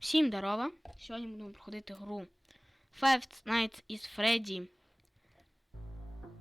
Всім здорова! Сьогодні будемо проходити гру Five Nights is Freddy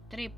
3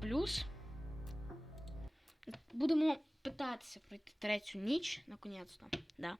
Будемо питатися пройти третю ніч, наконець-то. Да.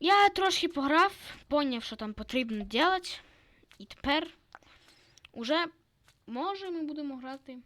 Я трошки пограв, поняв, що там потрібно робити. І тепер уже може ми будемо грати.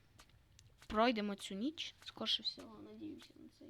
Пройдемо цю ніч. Скорше всього, надіюся на це.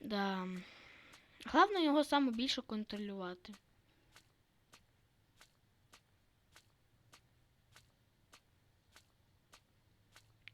Да. Головне його саме більше контролювати.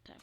Так.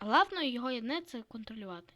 Головне його одне це контролювати.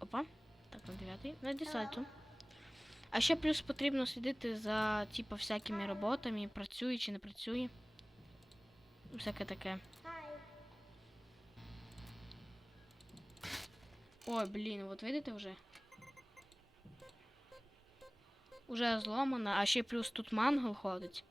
Опа. Так, на 9. На 10. А ще плюс потрібно слідити за, типу, всякими роботами, працює чи не працює. Всяке таке. Ой, блін, от видите вже? Уже зломано, а ще плюс тут мангл ходить.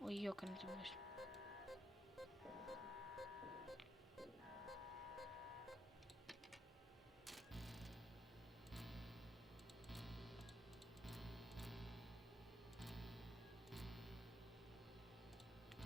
Ой, йокарний ти будеш.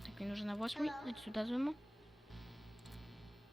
Так, він уже на восьмій. Сюди звемо.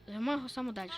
Звемо його саме далі.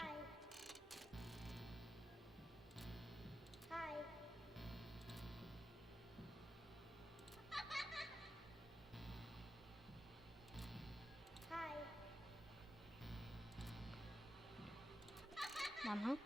Мангал.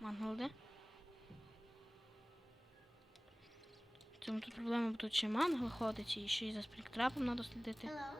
Мангал де? В цьому тут проблема, бо тут ще мангал ходить, і ще й за спріктрапом треба слідити. Hello.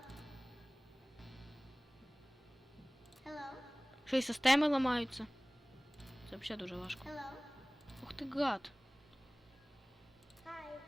Hello. Ще й системи ламаються. Це взагалі дуже важко. Hello. Ух ти гад. Hi.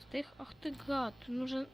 Стих, ах ти гад. Ну вже.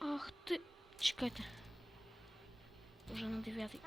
Ах ти. Чекайте. Уже на дев'ятий.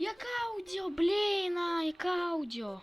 Яка аудіо, блін, а, яка аудіо?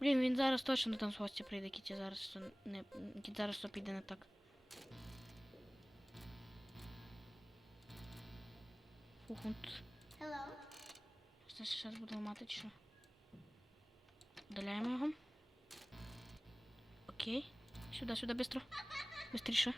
Блін, він зараз точно там з гості прийде, Кіті зараз то не. Кіт зараз то піде не так. Фух, он тут. Hello. Це зараз буде ламати чи що? Удаляємо його. Окей. Сюди, сюди, быстро. Быстріше.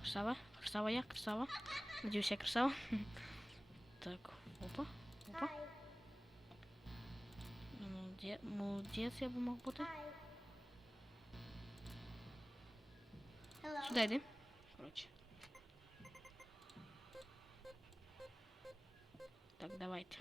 Красава. Красава я, красава. Надіюсь, я красава. Так, опа. Опа. Hi. Молодець, молодець я би мог бути. Сюди йди. Коротше. Так, давайте.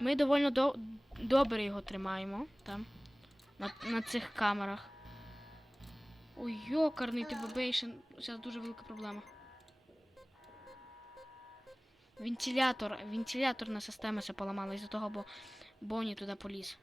Ми доволі до... добре його тримаємо там на на цих камерах. Ой, йокарний ти бабейшин. Зараз дуже велика проблема. Вентилятор. Вентиляторна система ще поламала із-за того, бо Бонні туди поліз.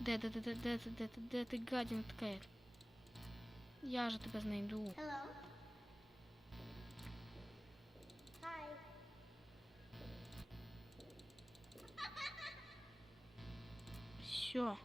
Де, де, де, де, де, де, де, де, ти гадіна така? Я же тебе знайду. Hello. Все.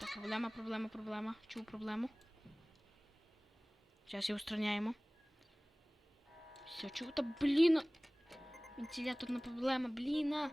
Так, проблема, проблема, проблема. Чув проблему. Зараз її устраняємо. Все, чув. Та блін. Вентиляторна проблема, блін.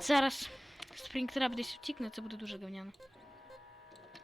Зараз спрінгтрап десь втікне, це буде дуже говняно.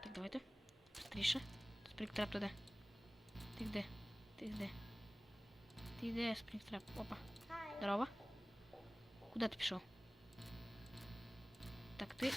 Так, давайте. Быстріше. Спрінгтрап туди. Ти де? Ти де? Ти де, спрінгтрап? Опа. Здорово. Куда ты пішов? Так, ты...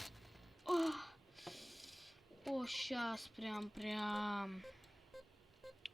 О! О, сейчас прям, прям.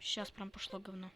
Сейчас прям пошло говно.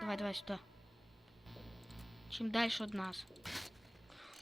Давай, давай сюда. Чим дальше від нас.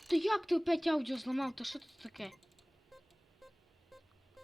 Та як ти опять аудіо зламав? Та що це таке?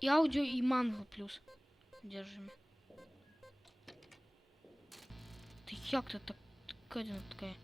І аудіо, і манго плюс. Держимо. як ти так кадіна таке?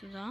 Сюди.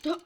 Та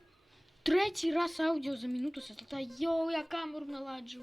третій раз аудіо за минуту создала. Йоу, я камеру наладжу.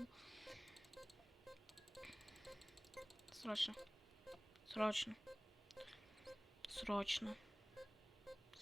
Срочно. Срочно. Срочно.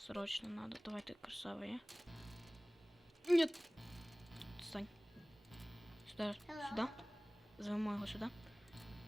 Срочно надо. Давайте красавые. Нет. Стань. Сюда. Hello. Сюда. Звемо його сюди.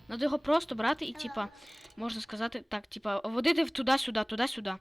Надо його просто брати і, типа, можна сказати, так, типа, водити туди-сюди, туди-сюди.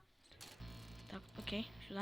Так, окей, сюди,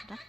сюди.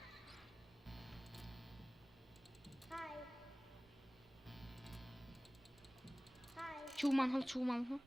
Чув мангал, чув мангал.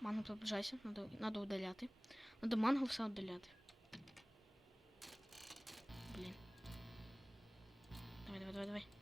Мангал, приближайся, надо, надо удаляти. Надо мангал все удаляти. Блін. Давай, давай, давай, давай.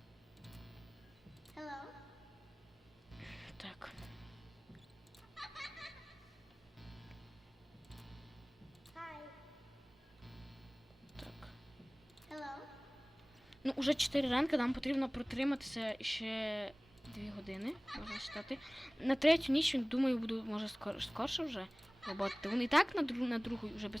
Ну, уже 4 ранки, нам потрібно протриматися ще 2 години, можна вважати. На третю ніч, думаю, буду, може, скор, скорше вже роботи. Вони і так на, друг, на другу вже без...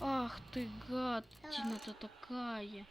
Ах ти гадіна то такая.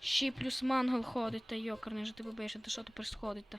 Ще плюс мангал ходить, та йокарний же ти бабейше, та що тепер сходить-то?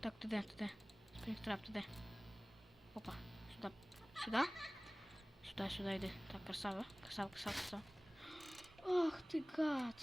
Так, ти де, ти де? Спрінгтрап, ти? Опа, сюди. Сюди? Сюда, сюда йди. Так, красава, красава, красава, красава. Ах ти гад.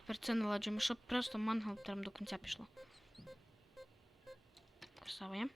Тепер це наладжуємо, щоб просто мангал там до кінця пішло. Красава є.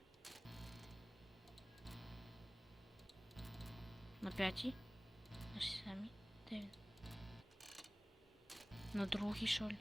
На п'ятій. На сьомій. Де він? На другій, що ли?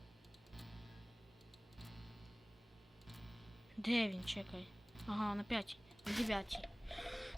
Де він? Чекай. Ага, на п'ятій. На дев'ятій.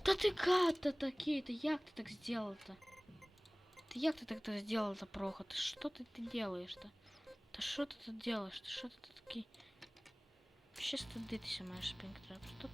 Та ти гад-то такий, ты як ты так сделал-то? Ты як ты так-то сделал-то, Проха? Ты что ты, ты делаешь-то? Да что ты тут делаешь? Ты что ты тут такий? Вообще стыдитися маєш, Спрингтрап. Что?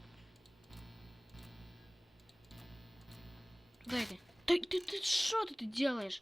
Куда иди? Ты, ты, ты что ты, ты делаешь?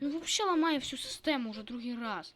Ну вообще ломаю всю систему уже другий раз.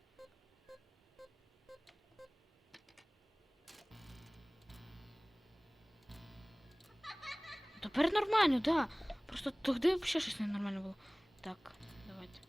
Тепер нормально, да. Просто тоді взагалі щось ненормально було. Так, давайте.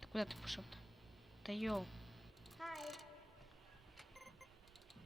Та куди ти пішов? то Та йоу.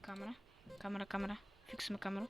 Камера. Камера, камера. Фіксуємо камеру.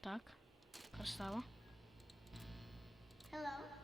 Так. Красава. Hello.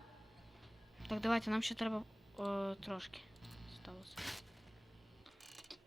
Так, давайте, нам ще треба о, трошки. Сталося.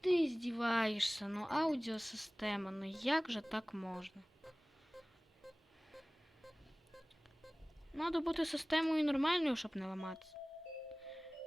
Ти здіваєшся, ну аудіосистема, ну як же так можна? Надо бути системою нормальною, щоб не ламатися.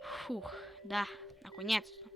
Фух, да, наконець-то.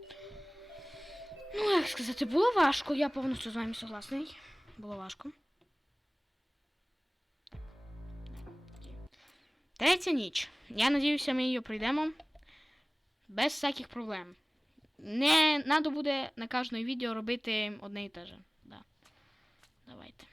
Ну, як сказати, було важко, я повністю з вами согласний. Було важко. Третя ніч. Я надіюся, ми її пройдемо без всяких проблем. Не треба буде на кожне відео робити одне і те же. Да. Давайте.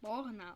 Погнали.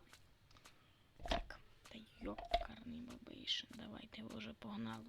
Так. Та йокарний бабейшин. Давайте ви вже погнали.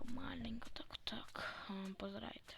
Нормальненько. Так, так. Позирайте.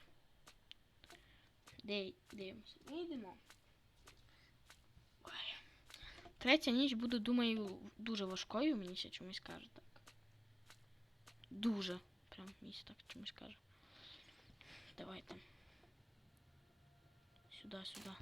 Де дивимося. Ми йдемо. Третя ніч буде, думаю, дуже важкою, мені ще чомусь каже так. Дуже. Прям мені так чомусь каже. Давайте. Сюда, сюда.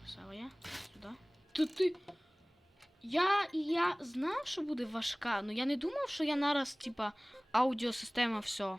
Красава я. Сюда. Та ти. Я я знав, що буде важка, але я не думав, що я нараз, типа, аудіосистема все.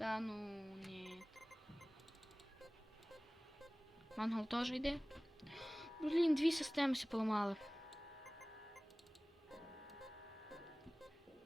Та ну ні. Мангал теж йде. Блін, дві системи все поламали.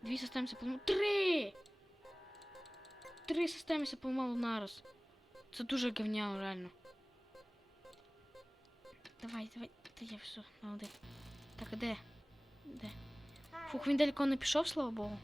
Дві системи все поламали. Три! Три системи все поламало нараз. Це дуже говняно, реально. Давай, давай. Та я все, молодець. Так, а де? Де? Фух, він далеко не пішов, слава Богу.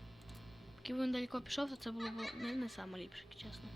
Поки він далеко пішов, то це було б не, не саме ліпше, чесно.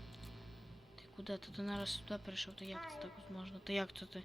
Ти куди? То ти зараз сюди перейшов, то як це так можна? То як це ти?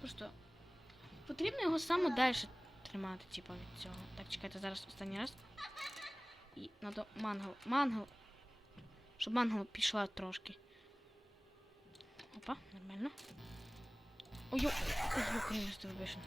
Просто потрібно його саме далі тримати, типу, від цього. Так, чекайте, зараз останній раз. І надо мангал. Мангал. Щоб мангал пішла трошки. Опа, нормально. Ой, ой, ой, конечно, ти вибишен.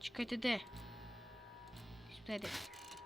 Чекайте, де?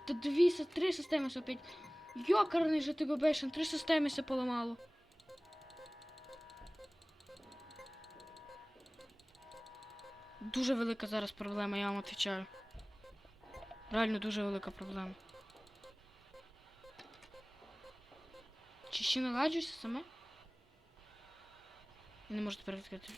Та дві, три системи опять. Йокарний же ти бебешен, три системи все поламало. Дуже велика зараз проблема, я вам відповідаю. Реально дуже велика проблема. Чи ще наладжується саме? Я не можу тепер відкрити.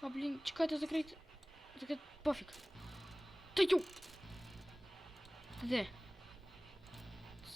А, блін, чекайте, закрийте. Закрийте. Пофіг. Та ю! Де?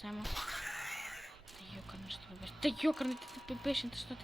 Сема. Та йокарний, що ти бачиш? Та йокарний, ти пишен, ти що ти?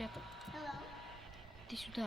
п'ята. Hello. Ти сюди.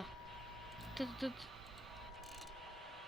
Та, та, та.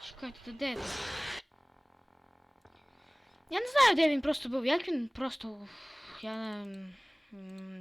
Чекайте, ти де ти? Я не знаю, де він просто був. Як він просто. Я.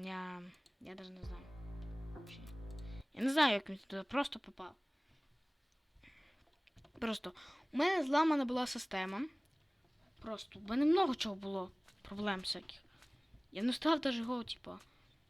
Я. Я навіть не знаю. Вообще. Я не знаю, як він туди просто попав. Просто. У мене зламана була система. Просто. У мене много чого було. Проблем всяких. Я не встав навіть його, типа,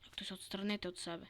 хтось відсторонити від себе.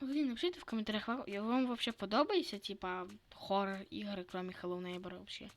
Блін, напишіть в коментарях, вам, вообще подобається, типа, хоррор ігри, кроме Hello Neighbor вообще?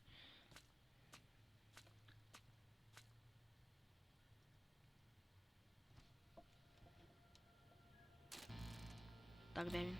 Так, де він?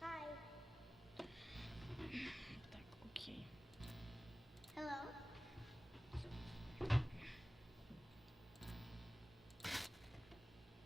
Hi. Так, окей. Hello.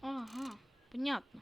Ага, понятно.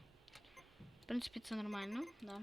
В принципі, це нормально, да.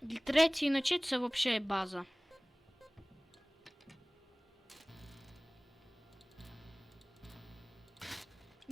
Для третьої ночі це взагалі база.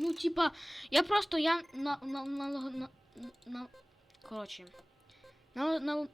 Ну, типа, я просто я на на на, на, на, коротше. На, на,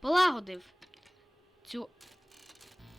полагодив цю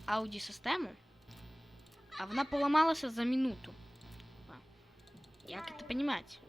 аудіосистему, а вона поламалася за минуту. Як це понимать?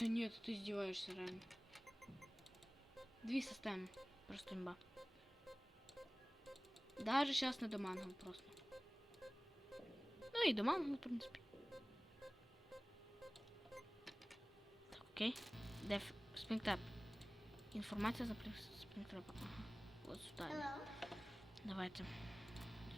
Да нет, ты издеваешься реально. Дві системи. Просто имба. Даже сейчас не домангал просто. Ну и домангал, в принципе. Так, окей. Деф спрингтрап. Інформація за спрингтрапа. Ага. От сюди. Давайте.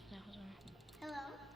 Сюди його зробимо. Hello.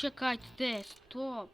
Чекайте, де? Стоп.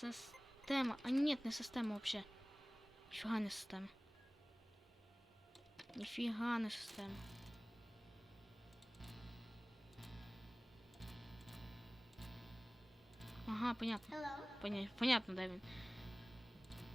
Система. А нет, не система вообще. Ніфіга не система. Ніфіга не система. Ага, понятно. Поня... Понятно, де він.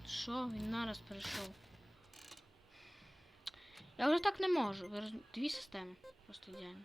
Що він нараз перейшов? Я вже так не можу. Дві системи. Просто ідеально.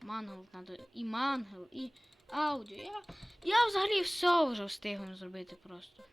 Мангл надо. І мангл, і аудіо. Я, я взагалі все вже встигну зробити просто.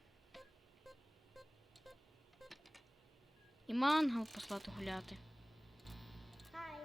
І мангл послати гуляти. Hi.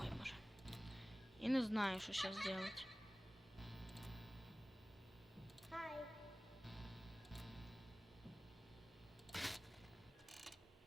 Ой, боже. Я не знаю, що зараз зробити. Hi.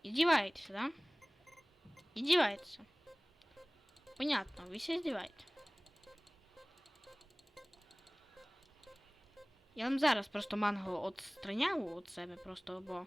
Издеваетесь, да? Издевается. Понятно, ви все издеваєте. Я вам зараз просто манго отстраняв від себе просто, бо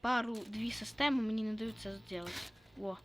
пару дві системи мені не дають це зробити. Во.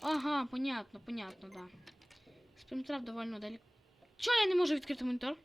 Ага, понятно, понятно, да. Спринтрап довольно далеко. Чого я не можу відкрити монітор?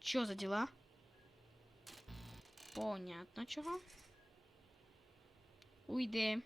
Що за діла? Понятно чого. Уйди.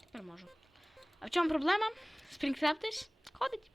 Тепер можу. А в чому проблема? Спрінгкрафт десь ходить.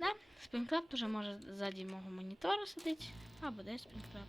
Да? Спрінгкрафт уже може ззаді мого монітора сидить. Або де спрінгкрафт?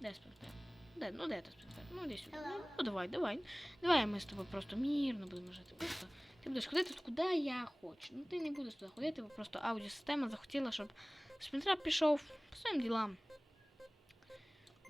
Де спрінгкрафт? Де? Ну де ти спрінгкрафт? Ну іди сюди. Ну, ну давай, давай. Давай ми з тобою просто мирно будемо жити. Просто ти будеш ходити тут, куди я хочу. Ну ти не будеш туди ходити, бо просто аудіосистема захотіла, щоб спрінгкрафт пішов по своїм ділам.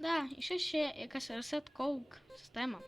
Да, і ще ще якась reset coke система.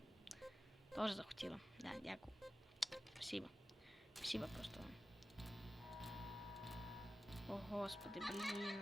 Тоже захотіла. Да, дякую. Спасибо. Спасибо просто вам. О, господи, блін.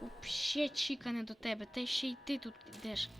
Вообще чіка не до тебе. Та ще й ти тут йдеш.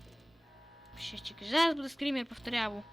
Вообще чіка. Зараз буде скрімер повторяву.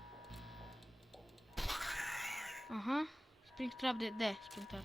Ага. Спрінгтрап де? Де спрінгтрап?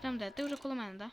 Там де? Ти вже коло мене, да?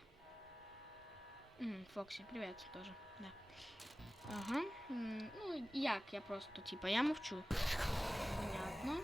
Мгм, Фоксі, привіт тоже. Да. Ага. М, Ну, як? Я просто, типа, я мовчу. Понятно.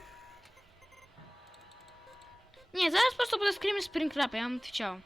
Ні, зараз просто буде скрім Спрінгтрап, я вам відвічав.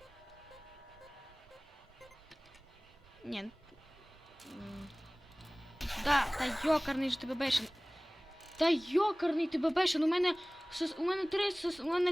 Ні. Да, та йокарний ж тебе бешен. Та йокарний тебе бешен. У мене у мене три сис- у мене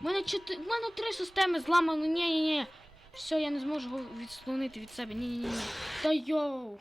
у мене чотири у мене три системи зламано. Ні, ні, ні. Все, я не зможу його відслонити від себе. Ні, ні, ні. Та йоу.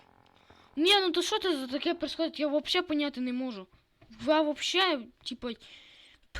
Ні, ну то що це за таке происходит? Я вообще поняти не можу. Я вообще, типа,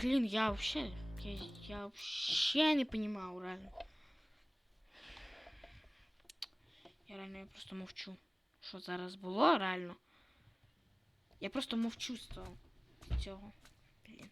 блин, я вообще, я, я вообще не понимаю, реально. Я реально я просто мовчу. Що зараз було, реально. Я просто мовчу з цього. Блін.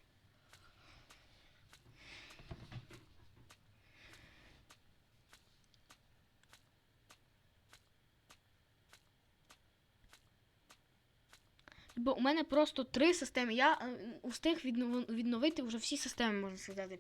Бо у мене просто три системи. Я е, встиг відновити вже всі системи, можна сказати.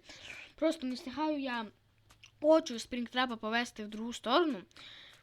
Просто не встигаю я хочу спрінгтраба повести в другу сторону.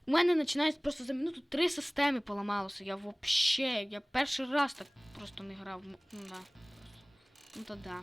У мене починають просто за минуту три системи поламалося. Я вообще, я перший раз так просто не грав. Ну, ну да. Ну то да.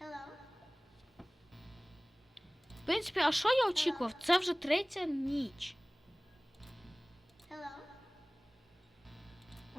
Hello. В принципі, а що я очікував? Це вже третя ніч. Hello.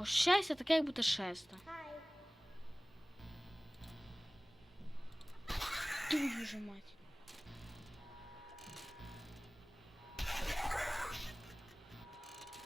О, щастя таке, як буде шеста. Твою мать.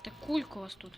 Та кулька у вас тут.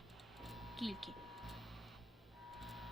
Кільки.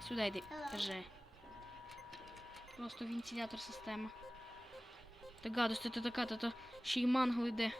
Сюди йди. Держи. Просто вентилятор система. Та гадость, це така, то ще й мангл йде.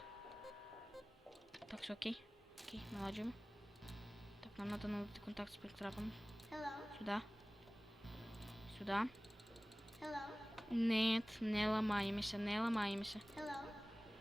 Так, все окей. Окей, наладжуємо. Нам треба наладити контакт з спектрапом. Hello. Сюди. Сюди. Hello. Нет, не ламаємося, не ламаємося. Hello.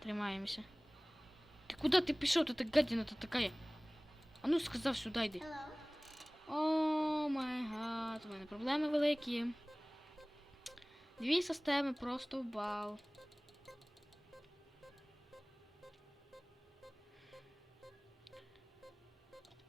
Тримаємося. Ти куди ти пішов? Ти так гадіна то така. А ну сказав сюди йди. О май гад, у мене проблеми великі. Дві системи просто в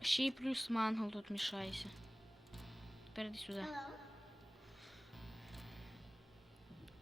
Ще й плюс мангал тут мішається. Тепер іди сюди.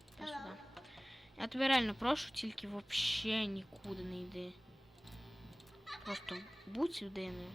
Тепер сюди. Я тебе реально прошу, тільки вообще нікуди не йди. Просто будь людиною.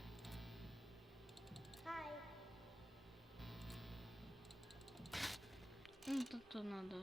Ну, то надо.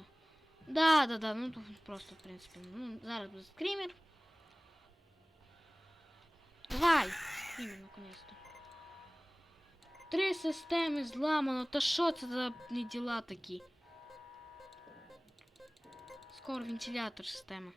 Да, да, да, ну тут просто, в принципі. Ну, зараз буде скример. Давай! Скример, наконец-то. Три системи зламано. Та що це за не діла такі? Скоро вентилятор система.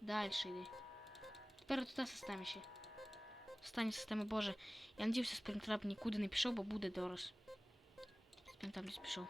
Дальше йди. Тепер тут та система ще. Остання система, боже. Я надіюся, спринтрап нікуди не пішов, бо буде дорос. Спринтрап десь пішов.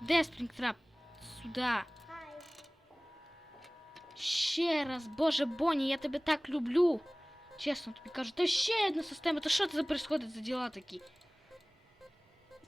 Де спринтрап? Сюда. Ще раз, боже Бонні, я тебе так люблю. Чесно тобі кажу, та ще одна система, та що це за происходить за діла такі?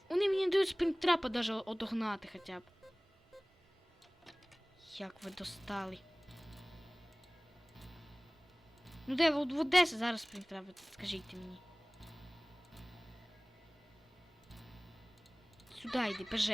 Вони мені дають спринтрапа даже одогнати хоча б. Як ви достали. Ну де в, Одесі зараз спринтрап, скажіть мені. Сюди йди, ПЖ.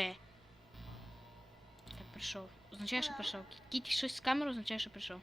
Прийшов. Означає, що прийшов. Кіт щось з камери означає, що прийшов.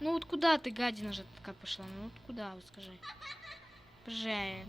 Ну от куди ти, гадіна же така пішла? Ну от куди, от скажи. ПЖ,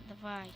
давай.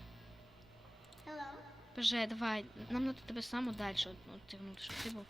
ПЖ, давай. Нам треба тебе саме далі от, от, тягнути, щоб ти був.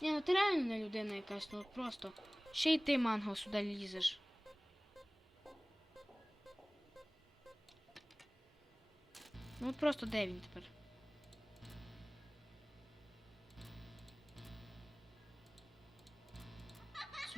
Ні, ну ти реально не людина якась, ну просто. Ще й ти, Манго, сюди лізеш. Ну от просто де він тепер?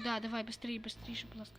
Сюда, давай, быстрее, быстрее, будь ласка.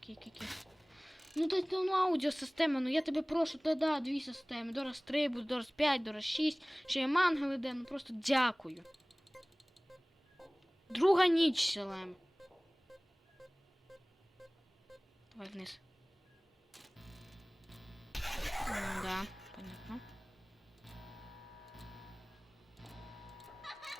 Окей, окей, окей. Ну то це ну, аудіосистема, ну я тебе прошу, та да, дві системи. Дораз 3 буде, Дораз 5, Дораз 6, ще є мангал іде, ну просто дякую. Друга ніч селем. Давай вниз. Ну да, понятно.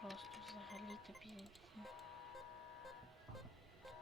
Просто взагалі тобі.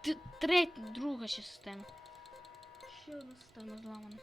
Третя, друга ще система. Ще одна система зламана.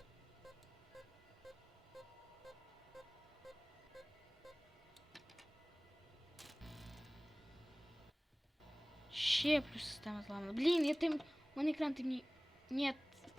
Ще плюс система зламана. Блін, я тим. У мене екран ти мені. Ні,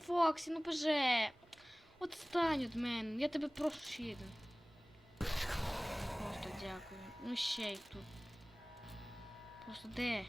Фоксі, ну боже. Отстань від мене. Я тебе прошу ще один. Просто дякую. Ну ще й тут. Просто де?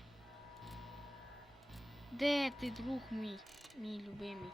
Де ти, друг мій, мій любимий?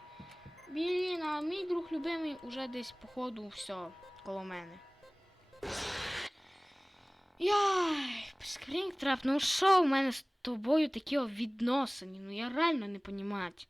Блін, а мій друг любимий уже десь, походу, все, коло мене. Яй, Спрінгтрап, ну що в мене з тобою такі відносини? Ну я реально не понімать.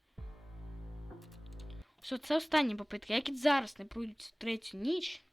Все, це остання попитка. Як і зараз не пройдуть цю третю ніч.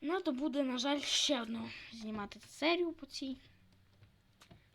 Надо буде, на жаль, ще одну знімати серію по цій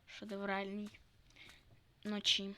шедевральній ночі.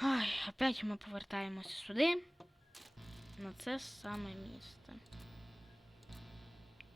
Ай, опять ми повертаємося сюди. На це саме місце.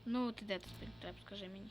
Ну, ти де ти спринтреп, скажи мені.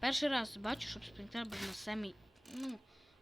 Перший раз бачу, щоб спринтер був на самій. Ну,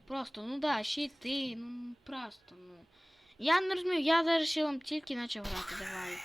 просто, ну да, ще й ти, ну просто, ну. Я не розумію, я зараз вам тільки почав грати, давай.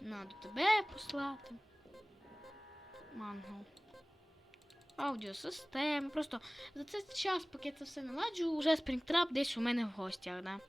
Надо тебе послати. Мангал. Аудіосистема. Просто за цей час, поки це все наладжу, вже Springtrap десь у мене в гостях, да.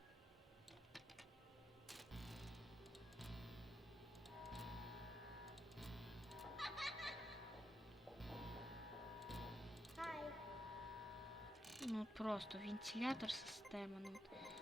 Ну просто вентилятор система. Ну.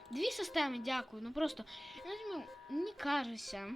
Дві системи, дякую. Ну просто, не мені кажеться,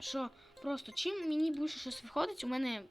що просто чим мені більше щось виходить, у мене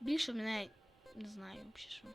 більше мене не знаю взагалі що.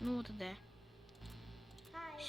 Ну от де?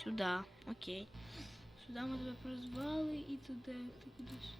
Сюди. Окей. Сюди ми тебе призвали і туди. Ти кудись.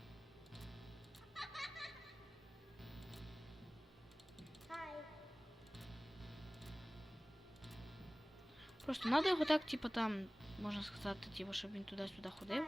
Просто треба його так, типу, там, можна сказати, типу, щоб він туди-сюди ходив.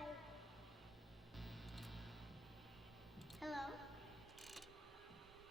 Hello.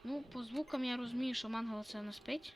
Ну, по звукам я розумію, що мангал це не спить.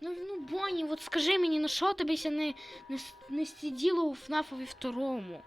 Ну, ну, Бонні, от скажи мені, ну що тобі не, не, не сиділо у ФНАФові второму?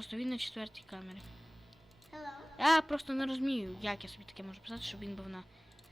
Просто він на четвертій камері. Hello. Я просто не розумію, як я собі таке можу писати, щоб він був на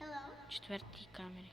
Hello. четвертій камері.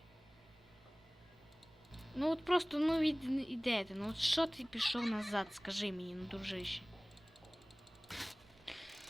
Ну от просто, ну від ідете. Ну от що ти пішов назад, скажи мені, ну дружище.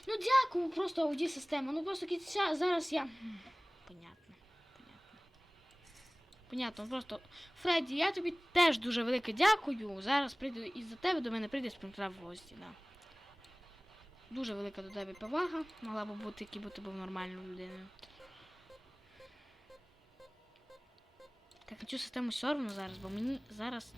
Ну дякую, просто ауді система. Ну просто кінця зараз я. Понятно. Понятно. Понятно, просто. Фредді, я тобі теж дуже велике дякую. Зараз прийду і за тебе до мене прийде спринтера в гості, да. Дуже велика до тебе повага. Могла б бути, якби ти був нормальною людиною. Так, цю систему все зараз, бо мені зараз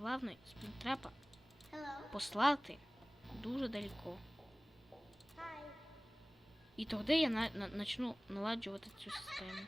головне спринтрапа послати дуже далеко. Hi. І тоді я на, на, начну наладжувати цю систему.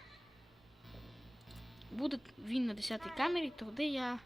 Буде він на 10 камері, тоді я.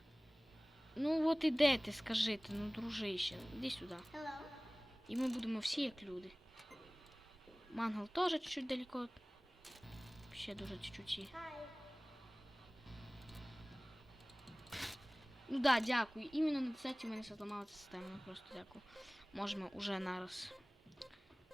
Ну от і де ти, скажи ти, ну дружище, іди сюди. Hello. І ми будемо всі як люди. Мангал теж чуть-чуть далеко. Ще дуже чуть-чуть. Ну да, дякую. Іменно на 10 у мене все зламала ця система. Просто дякую. Можемо уже нараз.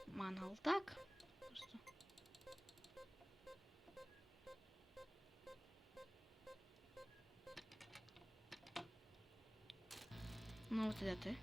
Мангал так. Просто. Ну, от іде ти.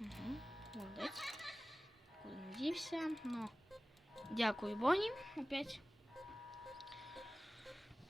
Угу. Молодець. Дівся. Ну. Дякую, Бонні. Опять.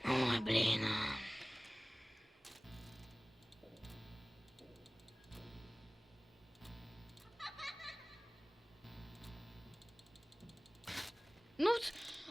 Ой, блін. Ну,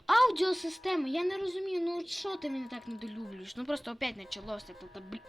аудіосистема, я не розумію, ну що ти мене так недолюблюєш? Ну просто опять началося тут, блін.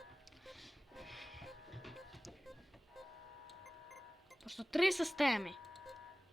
Просто три системи.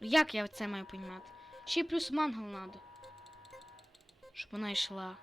Як я це маю понімати? Ще плюс мангал надо. Щоб вона йшла.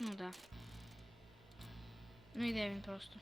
Ну да. Ну іде він просто.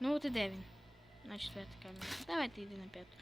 Ну от іде він. На четвертій камері. Давайте йди на п'яту.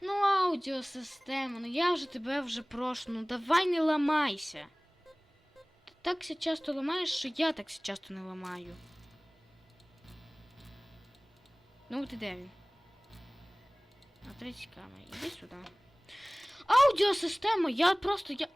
Ну, аудіосистема, ну я вже тебе вже прошу, ну давай не ламайся. Ти так ся часто ламаєш, що я так ся часто не ламаю. Ну от іде він. На третій камері. Іди сюди. Аудіосистема, я просто я.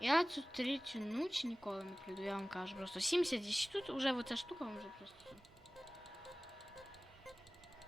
Я цю третю ніч ніколи не прийду, я вам кажу просто 70 тут вже оця штука вам вже просто.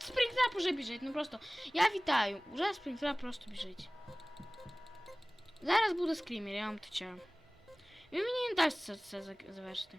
Спринтрап уже біжить, ну просто. Я вітаю, уже спринтрап просто біжить. Зараз буде скрімер, я вам отвечаю. Він мені не дасть це, це зак- завершити.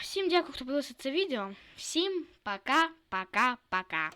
Всім дякую, хто подивився це відео. Всім пока-пока-пока.